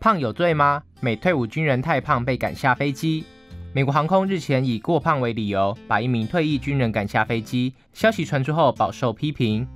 胖有罪吗？美退伍军人太胖被赶下飞机。美国航空日前以过胖为理由，把一名退役军人赶下飞机。消息传出后，饱受批评。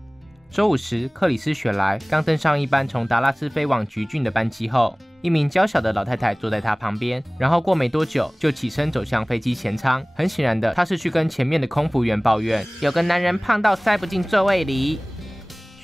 周五时，克里斯·雪莱刚登上一班从达拉斯飞往橘郡的班机后，一名娇小的老太太坐在他旁边，然后过没多久就起身走向飞机前舱。很显然的，她是去跟前面的空服员抱怨，有个男人胖到塞不进座位里。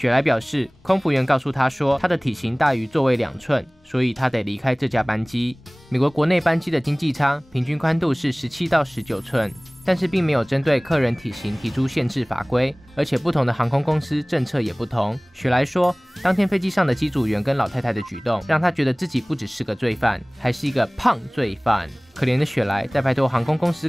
雪莱表示，空服员告诉他说，他的体型大于座位两寸，所以他得离开这架班机。美国国内班机的经济舱平均宽度是十七到十九寸。但是并没有针对客人体型提出限制法规，而且不同的航空公司政策也不同。雪莱说，当天飞机上的机组员跟老太太的举动，让他觉得自己不只是个罪犯，还是一个胖罪犯。可怜的雪莱在拜托航空公司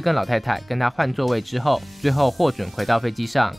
跟老太太跟他换座位之后，最后获准回到飞机上。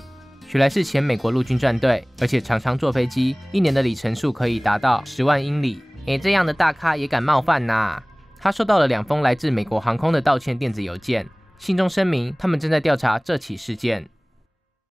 雪莱是前美国陆军战队，而且常常坐飞机，一年的里程数可以达到十万英里。哎，这样的大咖也敢冒犯呐？他收到了两封来自美国航空的道歉电子邮件。信中声明，他们正在调查这起事件。